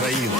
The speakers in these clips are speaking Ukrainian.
України.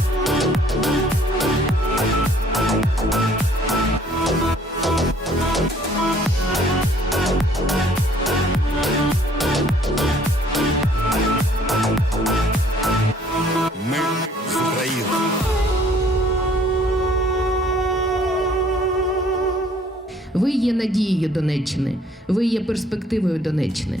Ви є надією Донеччини, ви є перспективою Донеччини.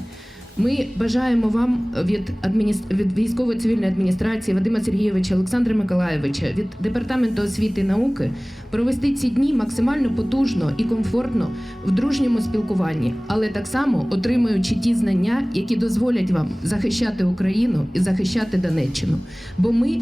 Ми бажаємо вам від, адмініс... від військово-цивільної адміністрації Вадима Сергійовича, Олександра Миколаєвича, від департаменту освіти і науки провести ці дні максимально потужно і комфортно в дружньому спілкуванні, але так само отримуючи ті знання, які дозволять вам захищати Україну і захищати Донеччину. Бо ми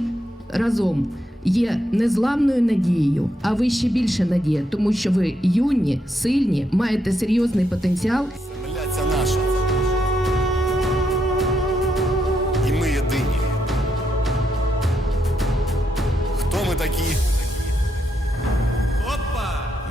разом є незламною надією, а ви ще більше надія, тому що ви юні, сильні, маєте серйозний потенціал.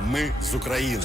Ми з України.